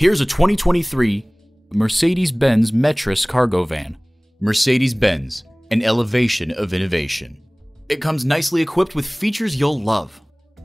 Here's a 2023 Mercedes-Benz Metris cargo van. Mercedes-Benz, an elevation of innovation. It comes nicely equipped with features you'll love.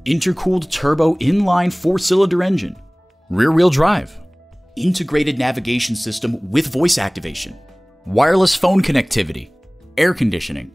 Intercooled turbo inline four-cylinder engine, rear-wheel drive, integrated navigation system with voice activation, wireless phone connectivity, air conditioning,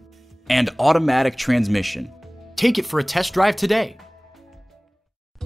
and automatic transmission. Take it for a test drive today.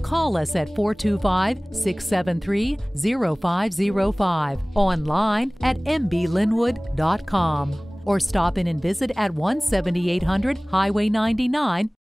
Call us at 425 673 0505, online at mblynnwood.com, or stop in and visit at 17800 Highway 99